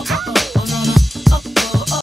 Oh.